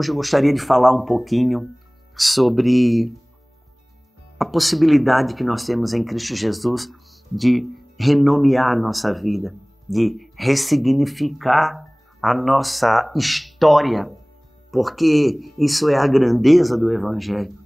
Hoje eu gostaria de falar um pouquinho sobre a possibilidade que nós temos em Cristo Jesus de renomear a nossa vida, de ressignificar a nossa história, porque isso é a grandeza do Evangelho.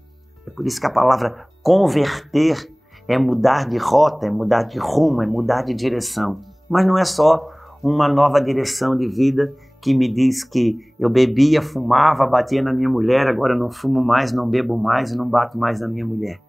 É por isso que a palavra converter é mudar de rota, é mudar de rumo, é mudar de direção. Mas não é só uma nova direção de vida que me diz que eu bebia, fumava, batia na minha mulher, agora não fumo mais, não bebo mais não bato mais na minha mulher.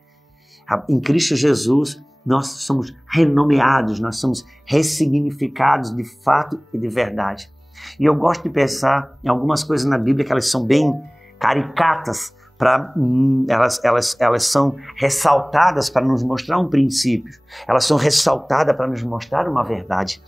Em Cristo Jesus, nós somos renomeados, nós somos ressignificados de fato e de verdade. E eu gosto de pensar em algumas coisas na Bíblia que elas são bem caricatas, para hum, elas, elas, elas são ressaltadas para nos mostrar um princípio, elas são ressaltadas para nos mostrar uma verdade.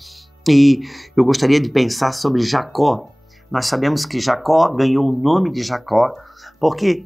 E eu gostaria de pensar sobre Jacó. Nós sabemos que Jacó ganhou o nome de Jacó porque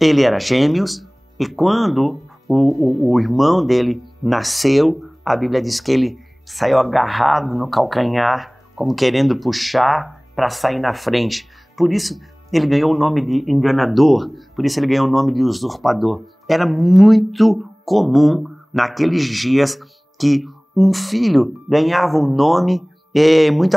ele era gêmeos e quando o, o, o irmão dele nasceu, a Bíblia diz que ele saiu agarrado no calcanhar, como querendo puxar para sair na frente. Por isso ele ganhou o nome de enganador, por isso ele ganhou o nome de usurpador. Era muito comum naqueles dias que um filho ganhava um nome é, muito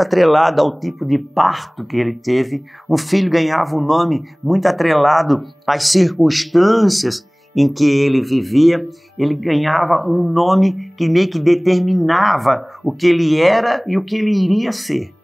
atrelado ao tipo de parto que ele teve, um filho ganhava um nome muito atrelado às circunstâncias em que ele vivia, ele ganhava um nome que meio que determinava o que ele era e o que ele iria ser.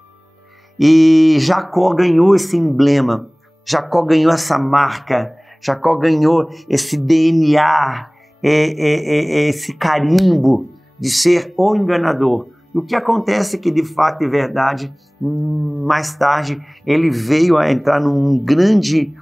E Jacó ganhou esse emblema, Jacó ganhou essa marca, Jacó ganhou esse DNA, é, é, é, esse carimbo de ser o enganador. E o que acontece é que, de fato e verdade, mais tarde ele veio a entrar num grande,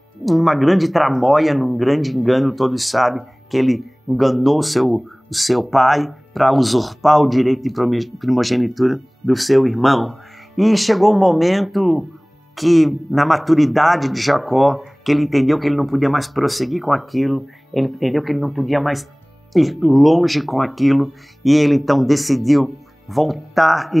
uma grande tramóia, num grande engano, todos sabem que ele enganou seu, o seu pai para usurpar o direito de primogenitura do seu irmão. E chegou um momento que, na maturidade de Jacó, que ele entendeu que ele não podia mais prosseguir com aquilo, ele entendeu que ele não podia mais ir longe com aquilo e ele então decidiu voltar e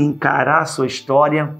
encarar sua história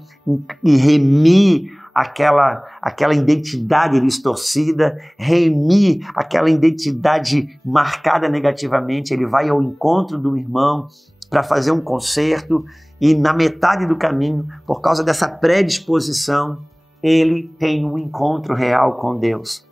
e remir aquela, aquela identidade distorcida, remir aquela identidade marcada negativamente. Ele vai ao encontro do irmão para fazer um concerto e na metade do caminho, por causa dessa predisposição, ele tem um encontro real com Deus.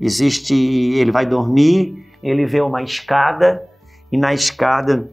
Existe, ele vai dormir, ele vê uma escada e na escada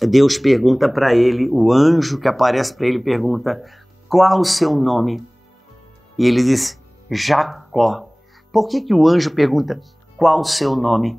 Deus pergunta para ele, o anjo que aparece para ele pergunta: "Qual o seu nome?" E ele diz: "Jacó". Por que que o anjo pergunta qual o seu nome?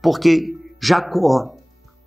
Porque Jacó,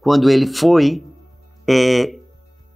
quando ele foi é,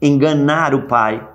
enganar o pai,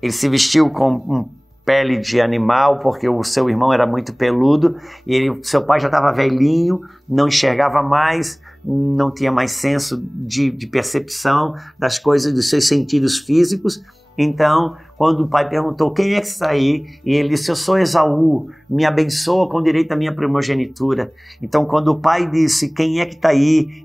ele se vestiu com um pele de animal, porque o seu irmão era muito peludo, e ele, seu pai já estava velhinho, não enxergava mais, não tinha mais senso de, de percepção das coisas, dos seus sentidos físicos. Então, quando o pai perguntou quem é que está aí, e ele disse: Eu sou Esaú, me abençoa com direito à minha primogenitura. Então, quando o pai disse quem é que está aí,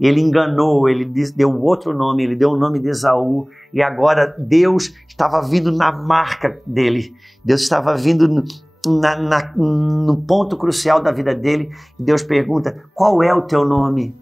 ele enganou, ele deu outro nome, ele deu o nome de Esaú, e agora Deus estava vindo na marca dele, Deus estava vindo na, na, no ponto crucial da vida dele, Deus pergunta: Qual é o teu nome?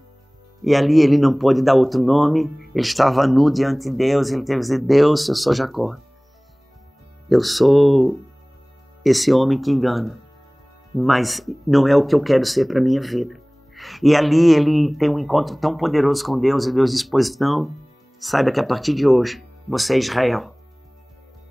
E ali ele não pôde dar outro nome, ele estava nu diante de Deus, ele teve que dizer: Deus, eu sou Jacó. Eu sou esse homem que engana, mas não é o que eu quero ser para minha vida. E ali ele tem um encontro tão poderoso com Deus e Deus diz: Pois não, saiba que a partir de hoje você é Israel.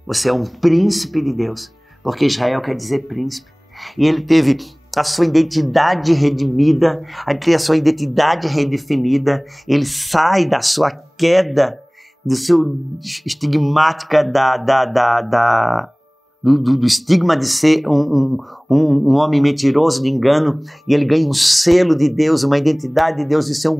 Você é um príncipe de Deus, porque Israel quer dizer príncipe. E ele teve a sua identidade redimida, a sua identidade redefinida, ele sai da sua queda, do seu estigmática da, da, da, da do, do, do, estigma de ser um, um, um, homem mentiroso, de engano, e ele ganha um selo de Deus, uma identidade de Deus, de ser um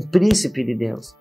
príncipe de Deus.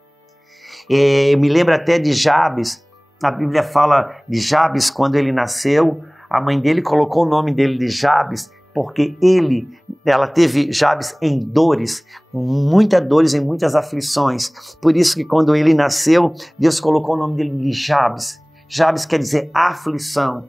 É, eu me lembro até de Jabes, a Bíblia fala de Jabes quando ele nasceu, a mãe dele colocou o nome dele de Jabes porque ele, ela teve Jabes em dores, muitas dores, em muitas aflições. Por isso que quando ele nasceu, Deus colocou o nome dele de Jabes. Jabes quer dizer aflição.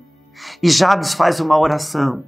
E Jabes faz uma oração.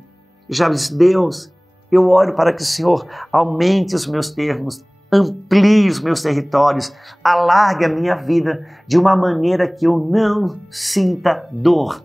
Disse, Deus, eu oro para que o Senhor aumente os meus termos, amplie os meus territórios, alargue a minha vida de uma maneira que eu não sinta dor.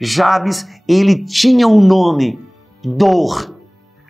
Jabes, ele tinha um nome, dor,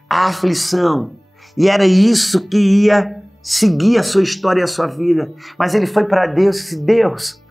aflição, e era isso que ia seguir a sua história e a sua vida. Mas ele foi para Deus e disse: Deus,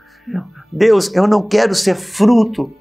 Deus, eu não quero ser fruto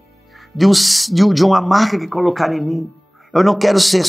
de, um, de uma marca que colocaram em mim. Eu não quero ser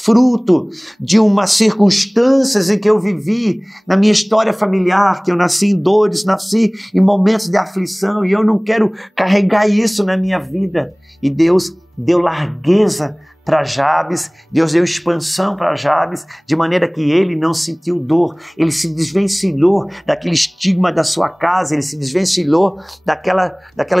fruto de umas circunstâncias em que eu vivi na minha história familiar, que eu nasci em dores, nasci em momentos de aflição e eu não quero carregar isso na minha vida. E Deus deu largueza para Jabes, Deus deu expansão para Jabes, de maneira que ele não sentiu dor, ele se desvencilhou daquele estigma da sua casa, ele se desvencilhou daquela, daquela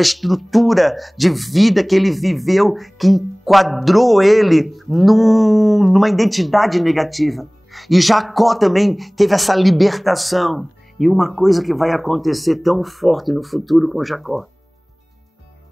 estrutura de vida que ele viveu, que enquadrou ele num, numa identidade negativa. E Jacó também teve essa libertação. E uma coisa que vai acontecer tão forte no futuro com Jacó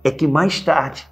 é que mais tarde,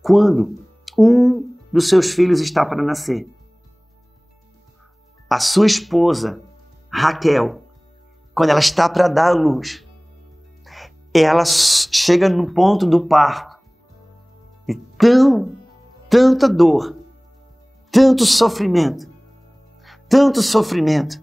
quando um dos seus filhos está para nascer. A sua esposa, Raquel, quando ela está para dar a luz, ela chega no ponto do parto e tão, tanta dor, tanto sofrimento, tanto sofrimento,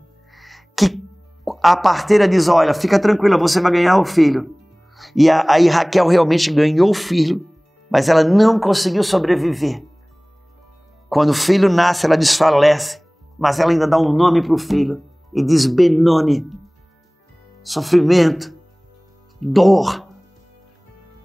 que a parteira diz: Olha, fica tranquila, você vai ganhar o filho. E aí Raquel realmente ganhou o filho mas ela não conseguiu sobreviver. Quando o filho nasce, ela desfalece, mas ela ainda dá um nome para o filho e diz Benoni, sofrimento, dor.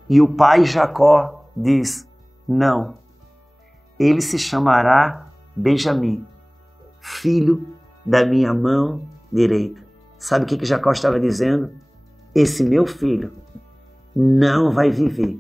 E o pai Jacó diz: Não, ele se chamará Benjamim, filho da minha mão direita. Sabe o que, que Jacó estava dizendo? Esse meu filho não vai viver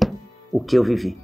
o que eu vivi.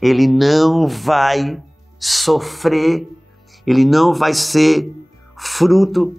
Ele não vai sofrer, ele não vai ser fruto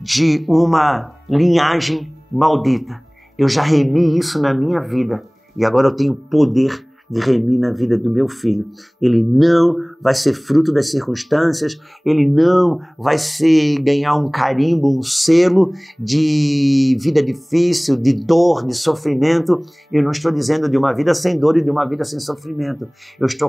de uma linhagem maldita. Eu já remi isso na minha vida e agora eu tenho poder de remir na vida do meu filho. Ele não vai ser fruto das circunstâncias, ele não vai ser ganhar um carimbo, um selo de vida difícil, de dor, de sofrimento. Eu não estou dizendo de uma vida sem dor e de uma vida sem sofrimento. Eu estou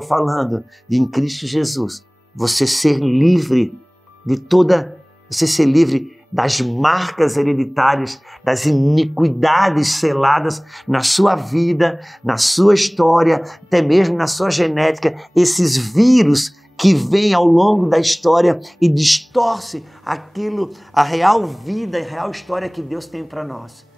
falando de em Cristo Jesus você ser livre de toda, você ser livre das marcas hereditárias, das iniquidades seladas na sua vida, na sua história, até mesmo na sua genética, esses vírus que vêm ao longo da história e distorce aquilo, a real vida e real história que Deus tem para nós.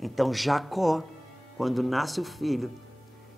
Então Jacó, quando nasce o filho,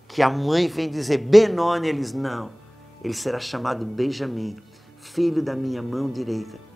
que a mãe vem dizer Benoni, eles não, ele será chamado Benjamim, filho da minha mão direita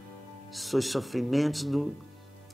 seus sofrimentos do,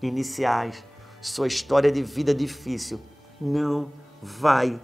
iniciais, sua história de vida difícil, não vai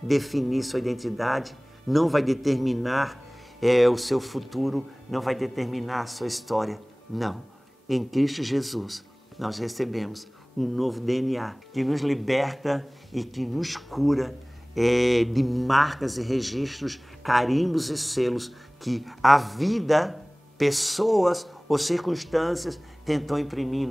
definir sua identidade, não vai determinar é, o seu futuro, não vai determinar a sua história. Não. Em Cristo Jesus, nós recebemos um novo DNA que nos liberta e que nos cura é, de marcas e registros, carimbos e selos que a vida, pessoas ou circunstâncias tentou imprimir em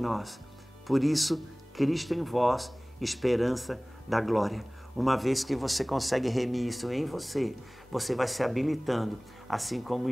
nós. Por isso, Cristo em vós, esperança da glória. Uma vez que você consegue remir isso em você, você vai se habilitando, assim como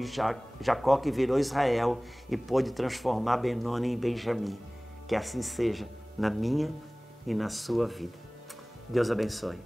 Jacó que virou Israel e pôde transformar Benoni em Benjamim. Que assim seja na minha e na sua vida. Deus abençoe.